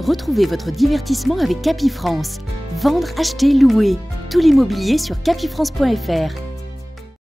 Retrouvez votre divertissement avec Capifrance. Vendre, acheter, louer. Tout l'immobilier sur capifrance.fr.